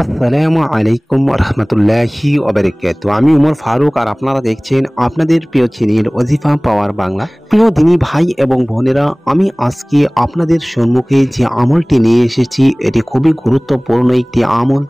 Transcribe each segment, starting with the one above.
আসসালামু আলাইকুম রহমতুল্লাহি ওবরাকাত আমি উমর ফারুক আর আপনারা দেখছেন আপনাদের প্রিয় চ্যানেল অজিফা পাওয়ার বাংলা। প্রিয় দিনী ভাই এবং বোনেরা, আমি আজকে আপনাদের সম্মুখে যে আমলটি নিয়ে এসেছি, এটি খুবই গুরুত্বপূর্ণ একটি আমল।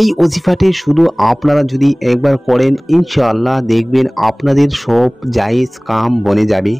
এই অজিফাটি শুধু আপনারা যদি একবার করেন, ইনশাআল্লাহ দেখবেন আপনাদের সব জায়েজ কাম বনে যাবে।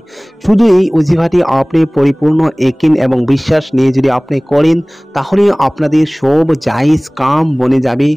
শুধু এই অজিফাটি আপনি পরিপূর্ণ একিন এবং বিশ্বাস নিয়ে যদি আপনি করেন, তাহলে আপনাদের সব জায়েজ কাম বনে যাবে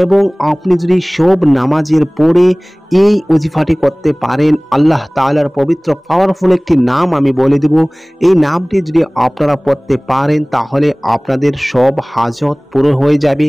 এবং আপনি যদি সব নামাজের পরে এই অজিফাটি করতে পারেন আল্লাহ তালার পবিত্র পাওয়ারফুল একটি নাম আমি বলে দেব। এই নামটি যদি আপনারা পড়তে পারেন, তাহলে আপনাদের সব হাজত পুরো হয়ে যাবে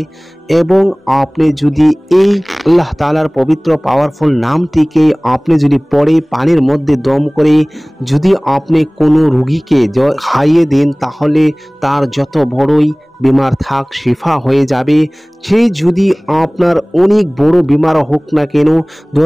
এবং আপনি যদি এই আল্লাহ তালার পবিত্র পাওয়ারফুল নামটিকে আপনি যদি পড়ে পানির মধ্যে দম করে যদি আপনি কোনো রুগীকে খাইয়ে দেন, তাহলে তার যত বড়ই বিমার থাক শিফা হয়ে যাবে। সে যদি আপনার অনেক বড় বিমার হোক না কেন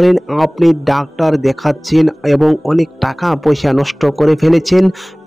ধরেন আপনি ডাক্তার দেখাচ্ছেন এবং অনেক টাকা পয়সা নষ্ট করে ফেলেছেন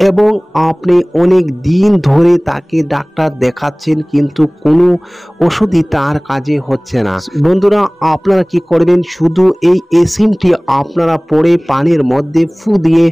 এবং আপনি অনেক দিন ধরে তাকে ডাক্তার দেখাচ্ছেন কিন্তু কোনো ওষুধই তার কাজে হচ্ছে না। বন্ধুরা, আপনারা কি করবেন? শুধু এই এসিমটি আপনারা পরে পানির মধ্যে ফু দিয়ে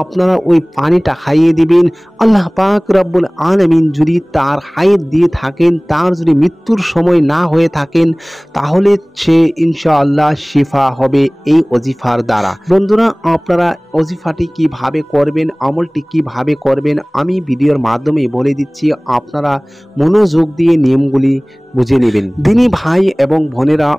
আপনারা ওই পানিটা খাইয়ে দিবেন। আল্লাহ পাক রব্বুল আলমিন যদি তার হায়ের দিয়ে থাকেন, তার যদি মৃত্যুর সময় না হয়ে থাকেন, তাহলে সে ইনশাআল্লাহ শিফা হবে। এই অজিফার দ্বারা। বন্ধুরা, আপনারা অজিফাটি কীভাবে করবেন, আমলটি কীভাবে করবেন, আমি ভিডিওর মাধ্যমে বলে দিচ্ছি, আপনারা মনোযোগ দিয়ে নিয়মগুলি বুঝে নেবেন। দিনী ভাই এবং বোনেরা,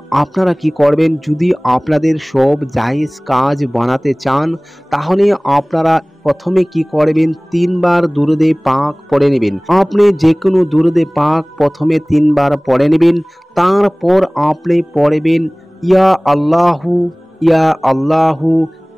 আপনারা কি করবেন, যদি আপনাদের সব জায়েজ কাজ বানাতে চান, তাহলে আপনারা প্রথমে কি করবেন, তিনবার দুরুদে পাক পড়ে নেবেন। আপনি যে কোনো দুরুদে পাক প্রথমে তিনবার পড়ে নেবেন, তারপর আপনি পড়বেন ইয়া আল্লাহু ইয়া আল্লাহু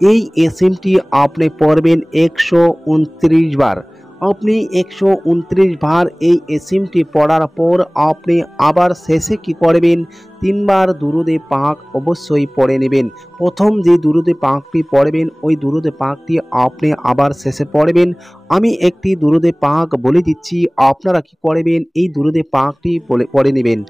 এই এসএমটি আপনি পড়বেন একশো উনত্রিশ বার আপনি একশো উনত্রিশ বার এই এসিমটি পড়ার পর আপনি আবার শেষে কি করবেন? তিনবার দুরুদে পাক অবশ্যই পড়ে নেবেন। প্রথম যে দুরুদে পাকটি পড়বেন, ওই দুরুদে পাকটি আপনি আবার শেষে পড়বেন। আমি একটি দুরুদে পাক বলে দিচ্ছি, আপনারা কি করবেন? এই দুরুদে পাকটি পড়ে নেবেন।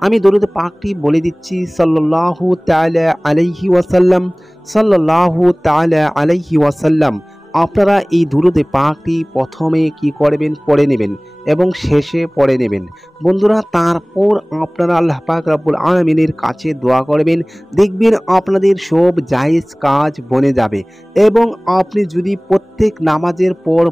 আমি দরুদ পাকটি বলে দিচ্ছি, সাল্লাল্লাহু তাআলা আলাইহি ওয়াসাল্লাম, সাল্লাল্লাহু তাআলা আলাইহি ওয়াসাল্লাম। আপনারা এই দুরুদে পাকটি প্রথমে কি করবেন, পড়ে নেবেন এবং শেষে পড়ে নেবেন। বন্ধুরা, তারপর আপনারা আল্লাহ পাক রাব্বুল আলমিনের কাছে দোয়া করবেন, দেখবেন আপনাদের সব জায়েজ কাজ বনে যাবে এবং আপনি যদি প্রত্যেক নামাজের পর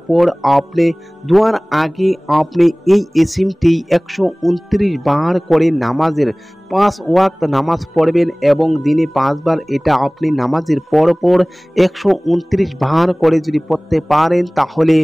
পর আপনি দোয়ার আগে আপনি এই এসিমটি একশো উনত্রিশ বার করে নামাজের পাঁচ ওয়াক্ত নামাজ পড়বেন এবং দিনে পাঁচবার এটা আপনি নামাজের পর পর একশো উনত্রিশ ভার করে যদি পড়তে পারেন, তাহলে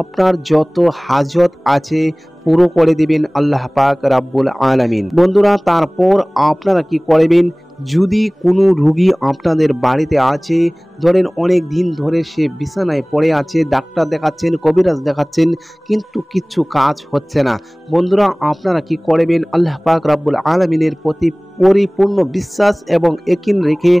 আপনার যত হাজত আছে পুরো করে দেবেন আল্লাহ পাক রাব্বুল আলামিন। বন্ধুরা, তারপর আপনারা কি করবেন? যদি কোনো রুগী আপনাদের বাড়িতে আছে, ধরেন অনেক দিন ধরে সে বিছানায় পড়ে আছে, ডাক্তার দেখাচ্ছেন, কবিরাজ দেখাচ্ছেন, কিন্তু কিচ্ছু কাজ হচ্ছে না। বন্ধুরা, আপনারা কি করবেন? আল্লাহ পাক রাব্বুল আলমিনের প্রতি পরিপূর্ণ বিশ্বাস এবং একিন রেখে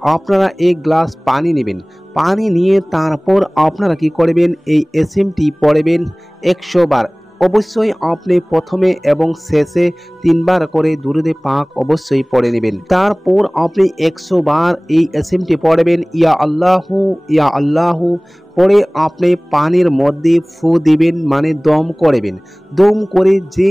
আপনারা এক গ্লাস পানি নেবেন। পানি নিয়ে তারপর আপনারা কি করবেন? এই এসএমটি পড়বেন একশো বার। অবশ্যই আপনি প্রথমে এবং শেষে তিনবার করে দুরুদে পাক অবশ্যই পড়ে নেবেন। তারপর আপনি একশো বার এই এসএমটি পড়বেন, ইয়া আল্লাহু ইয়া আল্লাহু পরে আপনি পানির মধ্যে ফু দিবেন মানে দম করবেন। দম করে যে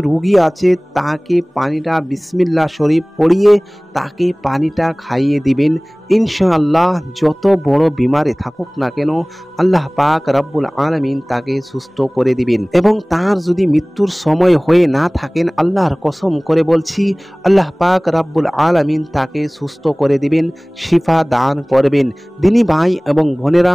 রুগী আছে, তাকে পানিটা বিসমিল্লা শরীফ পড়িয়ে তাকে পানিটা খাইয়ে দিবেন। ইনশাআল্লাহ যত বড় বিমারে থাকুক না কেন, আল্লাহ পাক রব্বুল আলমিন তাকে সুস্থ করে দিবেন। এবং তার যদি মৃত্যুর সময় হয়ে না থাকেন, আল্লাহর কসম করে বলছি, আল্লাহ পাক রব্বুল আলমিন তাকে সুস্থ করে দিবেন, শিফা দান করবেন। দিনী ভাই এবং বোনেরা,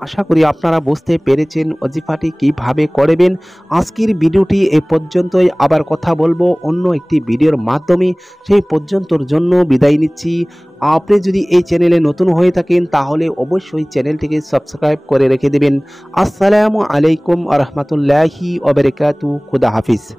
আশা করি আপনারা বুঝতে পেরেছেন অজিফাটি কীভাবে করবেন। আজকের ভিডিওটি এ পর্যন্তই। আবার কথা বলব অন্য একটি ভিডিওর মাধ্যমে। সেই পর্যন্তর জন্য বিদায় নিচ্ছি। আপনি যদি এই চ্যানেলে নতুন হয়ে থাকেন, তাহলে অবশ্যই চ্যানেলটিকে সাবস্ক্রাইব করে রেখে দেবেন। আসসালামু আলাইকুম আ রহমতুল্লাহি ওবরাকাতু খুদা হাফিজ।